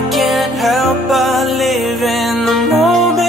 I can't help but live in the moment.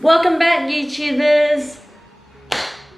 Welcome back, YouTubers.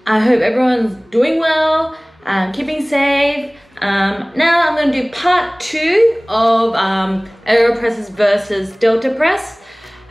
I hope everyone's doing well, um, keeping safe. Um, now I'm going to do part two of um, AeroPresses versus Delta Press.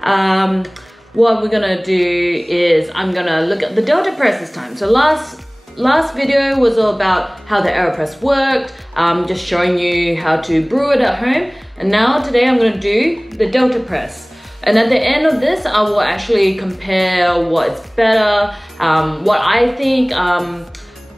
Um, what we're gonna do is I'm gonna look at the Delta Press this time. So last last video was all about how the AeroPress worked, um, just showing you how to brew it at home. And now today I'm gonna do the Delta Press. And at the end of this, I will actually compare what's better, um, what I think. Um,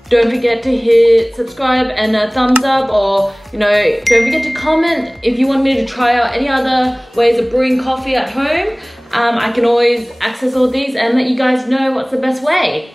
don't forget to hit subscribe and a thumbs up or, you know, don't forget to comment if you want me to try out any other ways of brewing coffee at home. Um, I can always access all these and let you guys know what's the best way.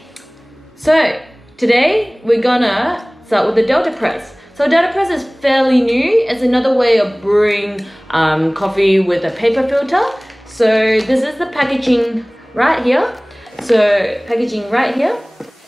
So, today we're gonna start with the Delta Press. So Delta Press is fairly new. It's another way of brewing um, coffee with a paper filter. So this is the packaging right here. So packaging right here.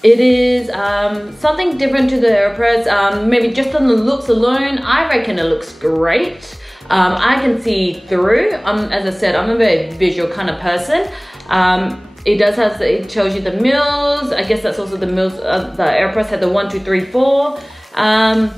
It is um, something different to the AeroPress. Um, maybe just on the looks alone, I reckon it looks great. Um, I can see through. Um, as I said, I'm a very visual kind of person. Um, it does have, it shows you the mils. I guess that's also the mils, uh, the AeroPress had the one, two, three, four. Um,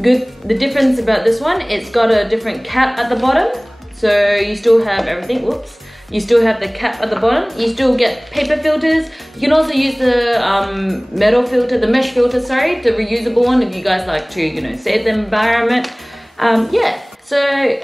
good, the difference about this one, it's got a different cap at the bottom. So you still have everything, whoops. You still have the cap at the bottom. You still get paper filters. You can also use the um, metal filter, the mesh filter, sorry, the reusable one if you guys like to, you know, save the environment. Um, yeah, so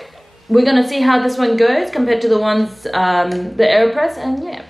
we're gonna see how this one goes compared to the ones, um, the AeroPress and yeah.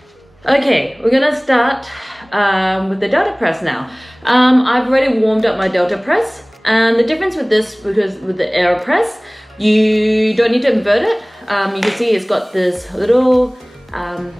Okay, we're gonna start um, with the Delta Press now. Um, I've already warmed up my Delta Press and the difference with this, because with the AeroPress, you don't need to invert it. Um, you can see it's got this little um,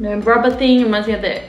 rubber thing, reminds me of the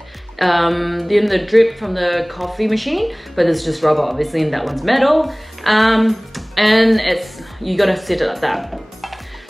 um, the, the drip from the coffee machine, but it's just rubber obviously and that one's metal. Um, and it's, you gotta sit it like that.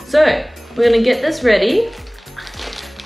So we're gonna get this ready.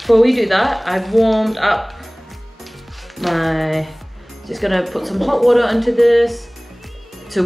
Before we do that, I've warmed up my, just gonna put some hot water into this to,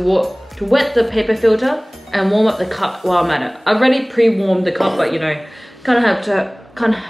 to wet the paper filter and warm up the cup while I'm at it. I've already pre-warmed the cup, but you know, kind of have to, kind of,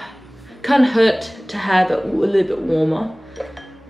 can't hurt to have it a little bit warmer.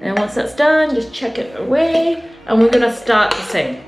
And once that's done, just check it away. And we're gonna start the same.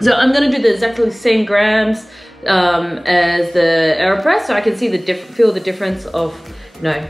So I'm gonna do the exactly same grams um, as the AeroPress so I can see the feel the difference of, no.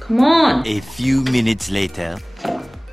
Come on. A few minutes later.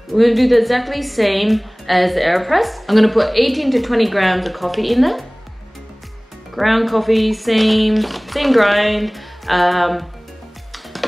We're gonna do the exactly same as the AeroPress. I'm gonna put 18 to 20 grams of coffee in there. Ground coffee, same, same grind. Um,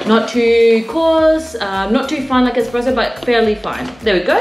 not too coarse, um, not too fine like espresso, but fairly fine. There we go.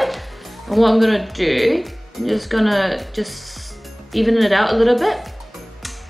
And what I'm gonna do, I'm just gonna just even it out a little bit.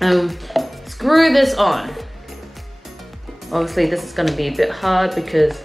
Um, screw this on. Obviously this is gonna be a bit hard because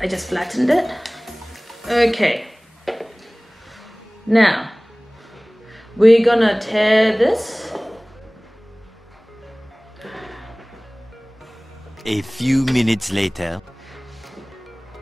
I just flattened it. Okay. Now, we're gonna tare this A few minutes later.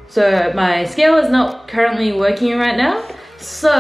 So my scale is not currently working right now. So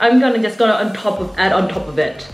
I'm gonna just go on top of add on top of it.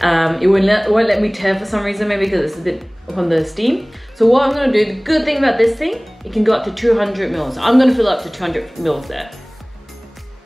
Um, it won't let, won't let me tare for some reason, maybe because it's a bit on the steam. So what I'm gonna do, the good thing about this thing, it can go up to 200 mils. I'm gonna fill up to 200 mils there.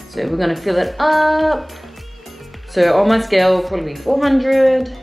So we're gonna fill it up. So on my scale, probably be 400.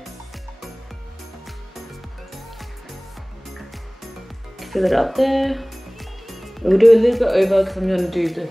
fill it up there. We'll do a little bit over because I'm gonna do the,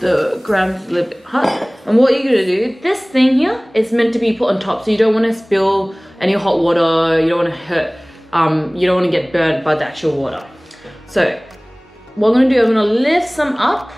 the grams a little bit hot. And what you're gonna do, this thing here is meant to be put on top so you don't wanna spill any hot water, you don't wanna hurt, um, you don't wanna get burnt by the actual water. So what I'm gonna do, I'm gonna lift some up.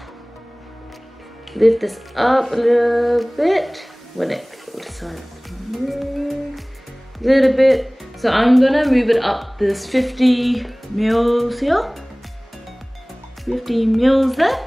Lift this up a little bit. When it, a little bit so I'm gonna move it up this 50 mils here. 50 mils there.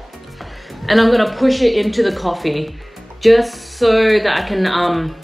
And I'm gonna push it into the coffee just so that I can um,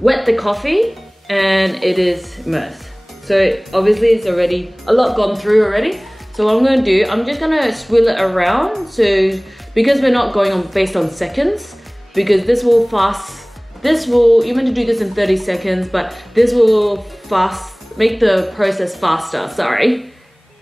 wet the coffee and it is immersed. So obviously it's already, a lot gone through already. So what I'm gonna do, I'm just gonna swirl it around. So because we're not going on based on seconds, because this will fast this will, you're meant to do this in 30 seconds, but this will fast, make the process faster, sorry.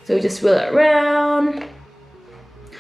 So we just swirl it around.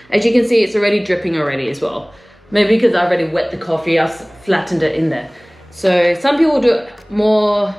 As you can see, it's already dripping already as well. Maybe because I already wet the coffee, I flattened it in there. So some people do it more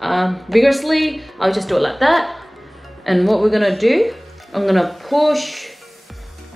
um, vigorously. I'll just do it like that. And what we're gonna do, I'm gonna push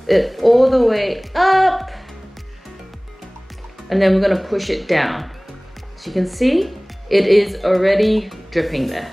it all the way up and then we're gonna push it down. So you can see, it is already dripping there.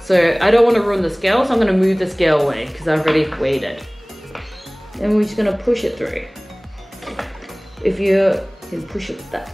So I don't wanna ruin the scale, so I'm gonna move the scale away because I've already weighed it. And we're just gonna push it through. If you can push it that.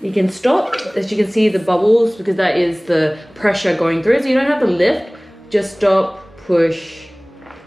You can stop, as you can see the bubbles, because that is the pressure going through. So you don't have to lift, just stop, push.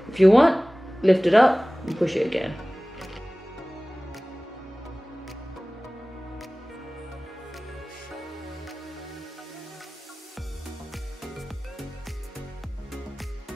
If you want, lift it up and push it again.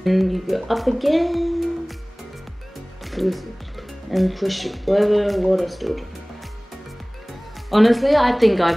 And you go up again and push wherever water stood. Honestly, I think I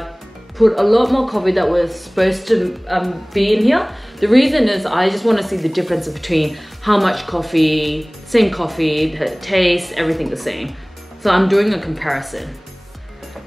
put a lot more coffee that was supposed to um, be in here. The reason is I just want to see the difference between how much coffee, same coffee, the taste, everything the same. So I'm doing a comparison.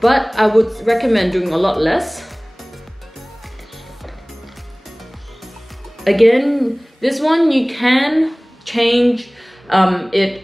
But I would recommend doing a lot less. Again, this one you can change um, it,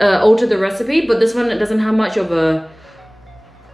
uh, alter the recipe, but this one it doesn't have much of a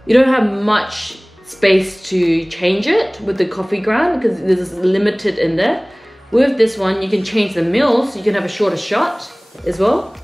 you don't have much space to change it with the coffee ground because there's limited in there. With this one, you can change the mill so you can have a shorter shot as well.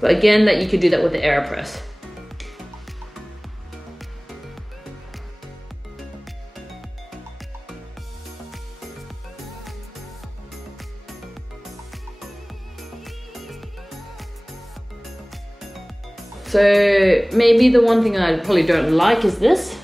But again, that you could do that with the AeroPress. So maybe the one thing I probably don't like is this,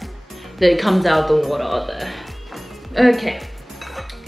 that it comes out the water there. Okay,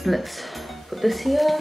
let's put this here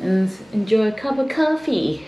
and enjoy a cup of coffee.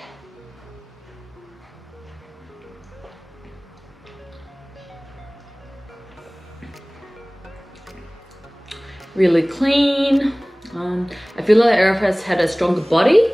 Really clean. Um, I feel like Aeropress had a stronger body.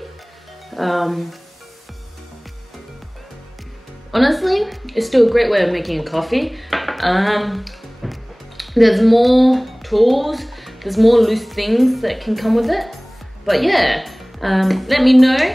Um, honestly, it's still a great way of making a coffee. Um, there's more tools, there's more loose things that can come with it. But yeah, um, let me know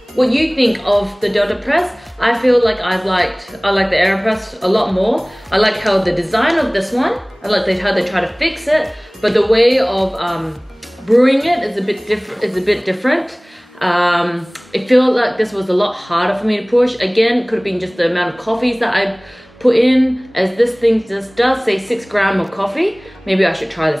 what you think of the Delta Press. I feel like I've liked, I like the AeroPress a lot more. I like how the design of this one, I like the, how they try to fix it, but the way of um, brewing it is a bit different. Is a bit different. Um, it felt like this was a lot harder for me to push. Again, could have been just the amount of coffees that I put in, as this thing just does say six gram of coffee. Maybe I should try the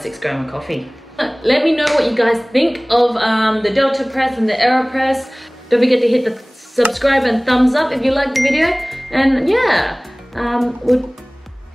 six gram of coffee. Let me know what you guys think of um, the Delta Press and the AeroPress. Don't forget to hit the subscribe and thumbs up if you like the video. And yeah, um, we'll,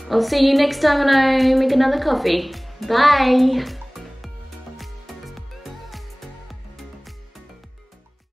I'll see you next time when I make another coffee. Bye.